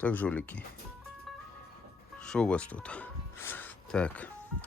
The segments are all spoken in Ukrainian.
Так, жуліки. Що у вас тут? Так,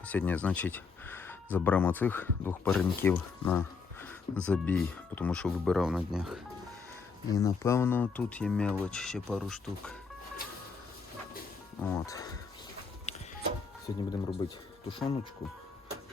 сьогодні, значить, заберемо цих двох пареньків на забій, тому що вибирав на днях. І напевно тут є мелоч, ще пару штук. От. Сьогодні будемо робити тушоночку,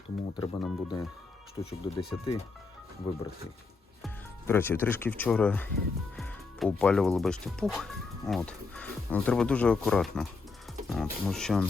тому треба нам буде штучок до 10 вибрати. До речі, трішки вчора поупалювали, бачите, пух. От. Але треба дуже акуратно. От, тому що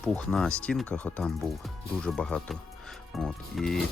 пух на стінках отам був дуже багато. От. І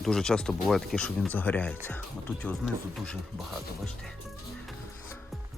дуже часто буває таке, що він загоряється. А тут його знизу дуже багато, бачите.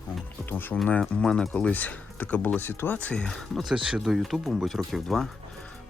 От, тому що в мене, у мене колись така була ситуація, ну це ще до Ютубу, мабуть, років два.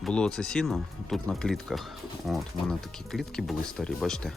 Було оце сіно тут на клітках. От, в мене такі клітки були старі, бачите?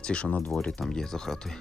Ці, що на дворі там є за хатою.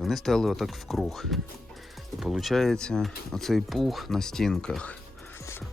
І вони стояли отак в круг. І виходить, оцей пух на стінках.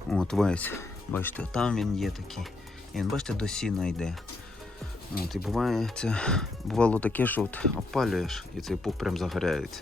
От весь. Бачите, там він є такий. І він, бачите, до сіна йде. От, і буває, це, бувало таке, що от опалюєш, і цей пух прям загоряється.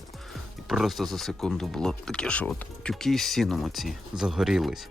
І просто за секунду було таке, що от тюки з сіном оці загорілись.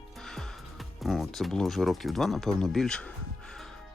От, це було вже років два, напевно, більше.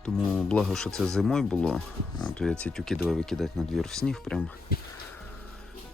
Тому благо, що це зимою було. От я ці тюки давай викидати на двір в сніг прям.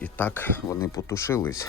І так вони потушились.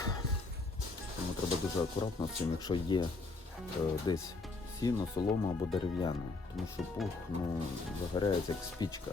Тому треба дуже акуратно з цим, якщо є е, десь сіно, солома або дерев'яне. Тому що пух ну, загоряється як спічка.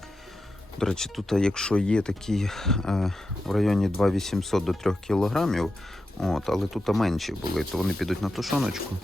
До речі, тут, якщо є такі е, в районі 2800 до 3 кілограмів, от, але тут менші були, то вони підуть на тушоночку.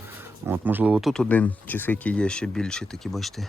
От, можливо, тут один чи скільки є ще більші, такі бачите.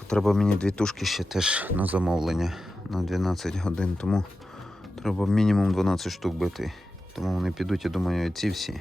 То треба мені дві тушки ще теж на замовлення на 12 годин. Тому треба мінімум 12 штук бити. Тому вони підуть, я думаю, ці всі.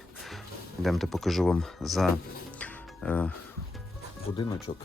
Йдемте покажу вам за е, будиночок.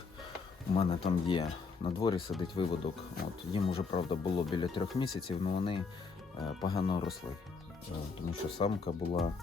У мене там є на дворі сидить виводок. От, їм уже, правда, було біля трьох місяців, але вони е, погано росли. Е, тому що самка була,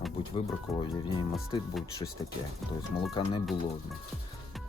мабуть, вибракова, в її мастит був щось таке. Тобто молока не було в.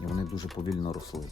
І вони дуже повільно росли.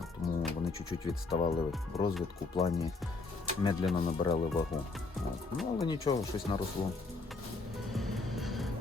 От, тому вони чуть-чуть відставали в розвитку, в плані медленно набирали вагу. Ну, але нічого, щось наросло.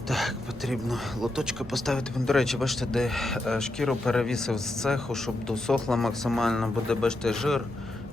Так, потрібно лоточка поставити. До речі, бачите, де е, шкіру перевісив з цеху, щоб досохла максимально, бо де бачите, жир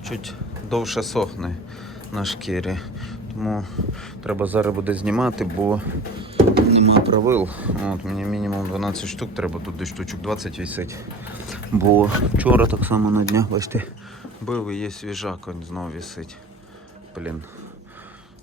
чуть довше сохне на шкірі. Тому треба зараз буде знімати, бо нема правил. От, мені мінімум 12 штук, треба тут десь штучок 20 висить. Бо вчора так само на днях, бачите, бив і є свіжак, він знову висить. Блін.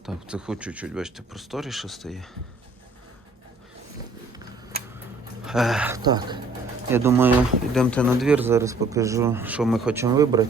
Так, це хоч чуть-чуть, бачите, просторіше стає. Е, так, я думаю, йдемте на двір, зараз покажу, що ми хочемо вибрати.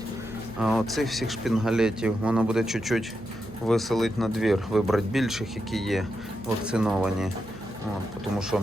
А оцих всіх шпінгалетів воно буде чуть-чуть виселити на двір, вибрати більших, які є вакциновані. От, тому що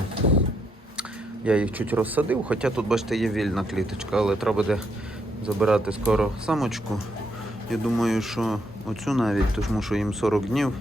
я їх чуть розсадив, хоча тут, бачите, є вільна кліточка, але треба буде забирати скоро самочку. Я думаю, що оцю навіть, тому що їм 40 днів,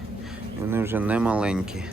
і вони вже не маленькі.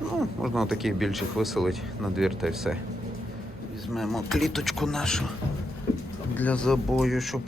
Ну, можна таких більших виселити на двір та й все. Візьмемо кліточку нашу для забою, щоб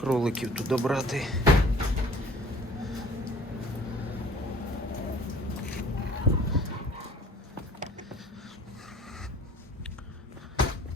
кроликів туди брати.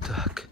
Так.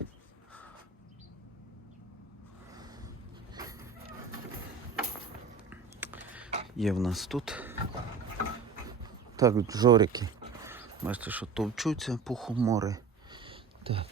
Є в нас тут. Так, жорики. Бачите, що товчуться пухомори. Так.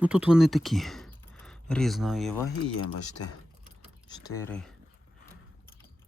Ну тут вони такі. Різної ваги є, бачите. 4.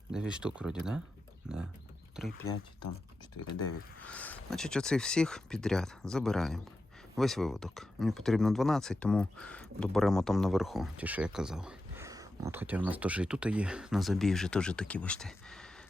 9 штук вроді, да? Да. 3, 5, там 4, 9. Значить, оцих всіх підряд забираємо. Весь виводок. Мені потрібно 12, тому доберемо там наверху, ті, що я казав. От, хоча в нас теж і тут є на забій вже теж такі, бачите,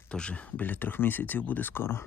теж біля трьох місяців буде скоро.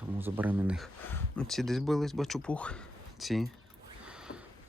Тому заберемо них. Ну, ці десь бились, бачу пух. Ці.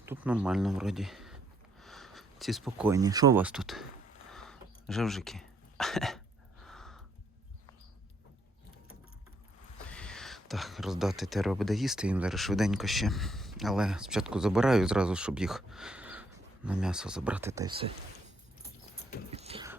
Тут нормально вроді. Ці спокійні. Що у вас тут? Жевжики. Так, роздати треба буде їсти їм зараз швиденько ще. Але спочатку забираю зразу, щоб їх на м'ясо забрати та й все.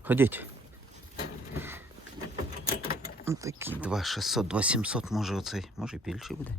Ходіть. Ну, Такі 2600, 2700, може оцей, може більший буде.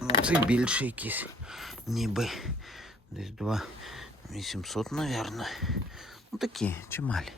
Ну, більший якийсь, ніби десь 2800, напевно. Ну такі, чималі.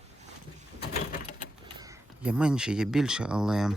Є менше, є більше, але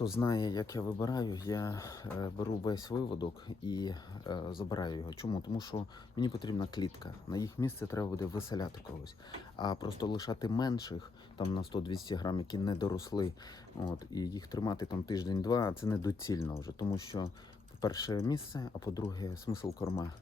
хто знає, як я вибираю, я е, беру весь виводок і е, забираю його. Чому? Тому що мені потрібна клітка. На їх місце треба буде виселяти когось. А просто лишати менших, там на 100-200 грам, які не доросли, от, і їх тримати там тиждень-два, це недоцільно вже. Тому що, по-перше, місце, а по-друге, смисл корма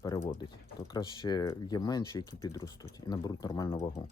переводить. То краще є менші, які підростуть і наберуть нормальну вагу.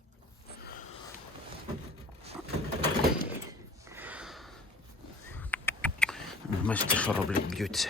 Бачите, що роблять, б'ються.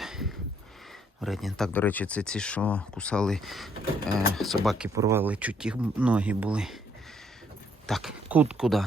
Вредні. Так, до речі, це ці, що кусали е, собаки, порвали, чуть їх ноги були. Так, кут куди?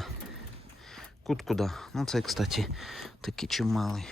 Кут куди? Ну це, кстати, такий чималий.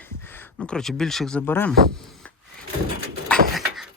Ну, коротше, більших заберемо.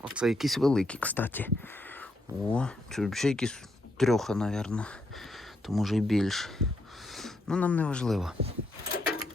Оце якісь великі, кстати. О, це взагалі якісь трьоха, напевно. То може і більше. Ну, нам не важливо.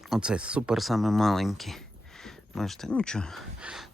Оце супер саме маленький. Бачите, нічого,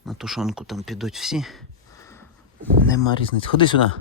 на тушонку там підуть всі. Нема різниці. Ходи сюди.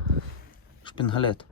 Шпінгалет.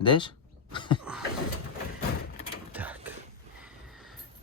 Йдеш? так.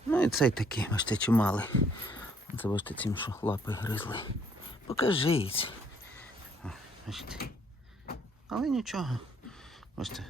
Ну і цей такий, бачите, чималий. Це бачите цим, що лапи гризли. Покажіть. Але нічого. Бачите.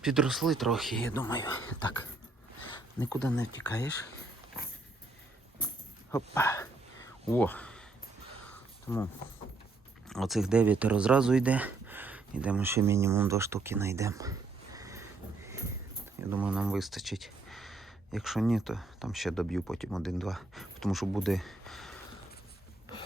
Підросли трохи, я думаю. Так. Нікуди не втікаєш. Опа. О. Тому оцих дев'ятеро зразу йде. Йдемо ще мінімум два штуки знайдемо. Я думаю, нам вистачить. Якщо ні, то там ще доб'ю потім один-два. Тому що буде.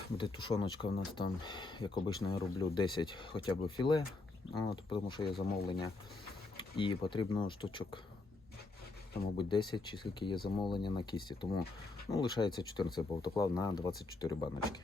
Буде тушоночка у нас там, як обично я роблю 10 хоча б філе. От, тому що є замовлення. І потрібно штучок, там, мабуть, 10 чи скільки є замовлення на кісті. Тому ну, лишається 14 автоклав на 24 баночки.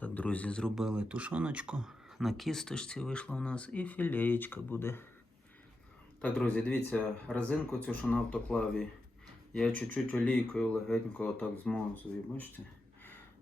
Так, друзі, зробили тушоночку. На кісточці вийшла у нас і філеєчка буде. Так, друзі, дивіться, резинку цю, що на автоклаві. Я чуть-чуть олійкою легенько отак змазую, бачите?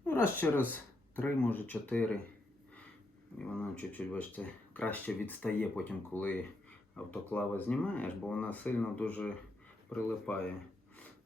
Ну, раз через 3, може 4. І вона чуть-чуть, бачите, краще відстає потім, коли автоклава знімаєш, бо вона сильно дуже прилипає.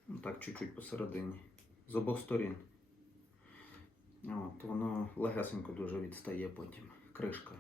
Ну, так, чуть-чуть посередині. З обох сторін. От, воно легесенько дуже відстає потім, кришка.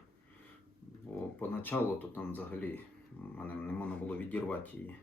Бо поначалу то там взагалі мене не можна було відірвати її.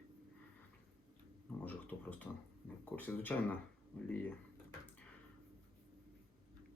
Ну, Може хто просто не в курсі. Звичайно, олія.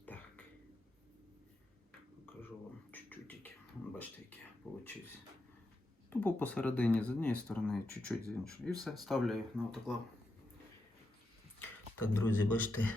Так. Покажу вам чуть-чуть. Бачите, яке вийшло. Тупо посередині з однієї сторони, чуть-чуть з іншої. І все, ставлю на автоклав. Так, друзі, бачите,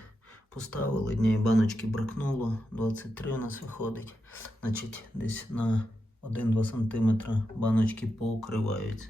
поставили однієї баночки бракнуло. 23 у нас виходить. Значить, десь на 1-2 см баночки поукриваються.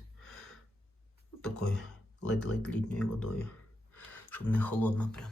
Такою ледь-ледь літньою водою. Щоб не холодно прям.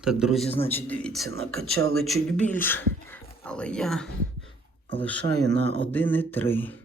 Так, друзі, значить, дивіться, накачали чуть більше, але я лишаю на 1,3.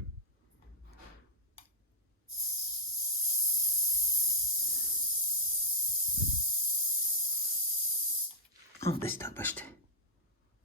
Ну, десь так, бачите.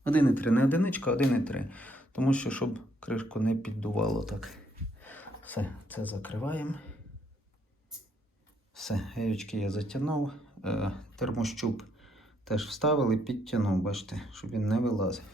1,3, не одиничка, 1,3. Тому що, щоб кришку не піддувало так. Все, це закриваємо. Все, яєчки я затягнув. Е, термощуп теж вставили, підтягнув, бачите, щоб він не вилазив.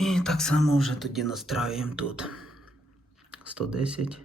І так само вже тоді настраюємо тут. 110.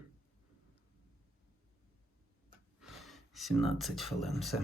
17 хвилин. Все.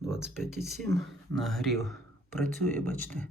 25,7. Нагрів працює, бачите.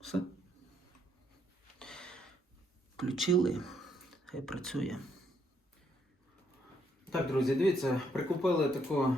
Все. Включили, хай працює. Так, друзі, дивіться, прикупили таку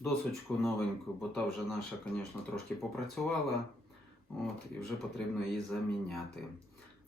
досочку новеньку, бо та вже наша, звісно, трошки попрацювала. От, і вже потрібно її заміняти.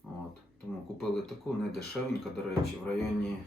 От, тому купили таку не дешевеньку, до речі, в районі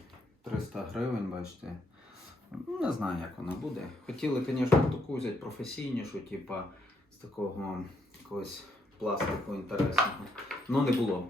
300 гривень, бачите. Ну, Не знаю, як вона буде. Хотіли, звісно, таку взяти професійнішу, типа з такого якогось пластику інтересного. Ну не було.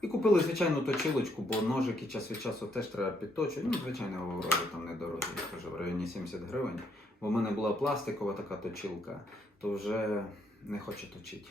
І купили звичайну точилочку, бо ножики час від часу теж треба підточувати. Ну, звичайно, вроді там недорогі, я кажу, в районі 70 гривень. Бо в мене була пластикова така точилка, то вже не хоче точити.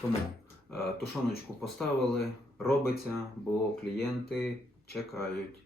Тому е, тушоночку поставили, робиться, бо клієнти чекають.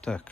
Так.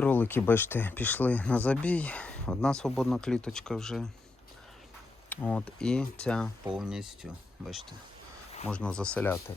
Кролики, бачите, пішли на забій. Одна свободна кліточка вже. От, і ця повністю, бачите, можна заселяти.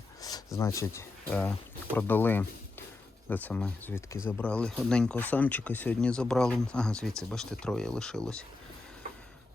Значить, е, продали. Де це ми звідки забрали? Одненького самчика сьогодні забрали. Ага, звідси, бачите, троє лишилось.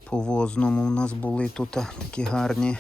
По возному у нас були тут такі гарні.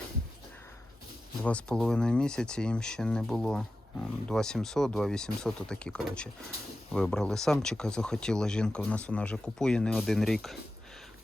Два з половиною місяці їм ще не було. М, 2700, 2800, отакі, коротше. Вибрали самчика, захотіла жінка. В нас вона вже купує не один рік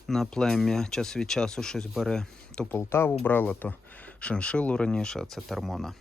на плем'я. Час від часу щось бере. То Полтаву брала, то шиншилу раніше, а це Тармона.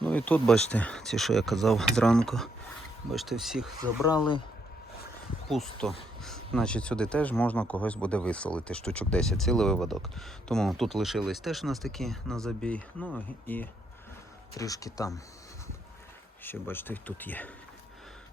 Ну і тут, бачите, ці, що я казав зранку. Бачите, всіх забрали. Пусто. Значить, сюди теж можна когось буде виселити. Штучок 10, цілий виводок. Тому тут лишились теж у нас такі на забій. Ну і трішки там. Ще бачите, тут є.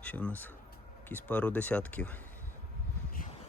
Ще в нас якісь пару десятків.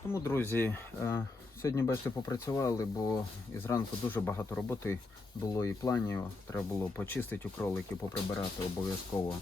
Тому, друзі, е, сьогодні, бачите, попрацювали, бо і зранку дуже багато роботи було і планів. Треба було почистити у кроликів, поприбирати обов'язково.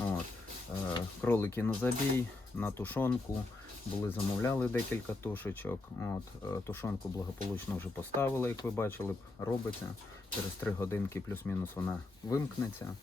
От. Е, Кролики на забій, на тушонку. Були замовляли декілька тушечок. От. е, Тушонку благополучно вже поставили, як ви бачили, робиться. Через 3 годинки плюс-мінус вона вимкнеться.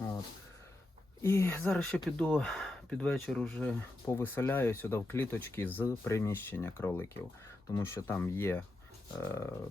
От. І зараз ще піду під вечір уже повиселяю сюди в кліточки з приміщення кроликів, тому що там є е,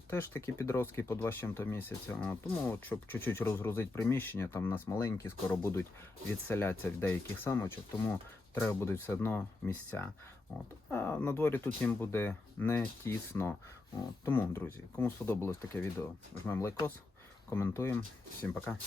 теж такі підростки по два з чим-то місяця. Тому, щоб чуть-чуть розгрузити приміщення, там у нас маленькі, скоро будуть відселятися в деяких самочок, тому треба будуть все одно місця. От. А на дворі тут їм буде не тісно. От. Тому, друзі, кому сподобалось таке відео, жмемо лайкос, коментуємо. Всім пока.